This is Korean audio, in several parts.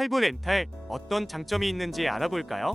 할부 렌탈 어떤 장점이 있는지 알아볼까요?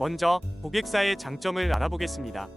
먼저 고객사의 장점을 알아보겠습니다.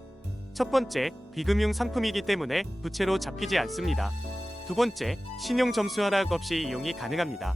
첫 번째, 비금융 상품이기 때문에 부채로 잡히지 않습니다. 두 번째, 신용 점수 하락 없이 이용이 가능합니다.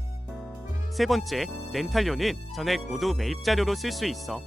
세 번째, 렌탈료는 전액 모두 매입 자료로 쓸 수 있어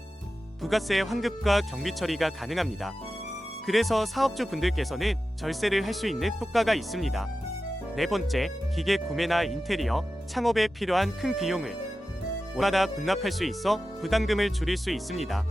부가세 환급과 경비 처리가 가능합니다. 그래서 사업주 분들께서는 절세를 할 수 있는 효과가 있습니다. 네 번째, 기계 구매나 인테리어, 창업에 필요한 큰 비용을 월마다 분납할 수 있어 부담금을 줄일 수 있습니다.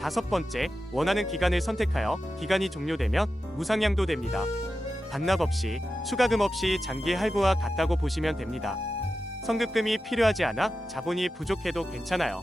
다섯 번째, 원하는 기간을 선택하여 기간이 종료되면 무상향도 됩니다. 반납 없이 추가금 없이 장기 할부와 같다고 보시면 됩니다. 성급금이 필요하지 않아 자본이 부족해도 괜찮아요.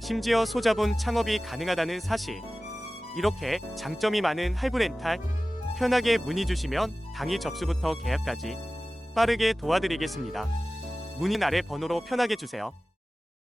심지어 소자본 창업이 가능하다는 사실. 이렇게 장점이 많은 할부 렌탈 편하게 문의 주시면 당일 접수부터 계약까지 빠르게 도와드리겠습니다. 문의 아래 번호로 편하게 주세요.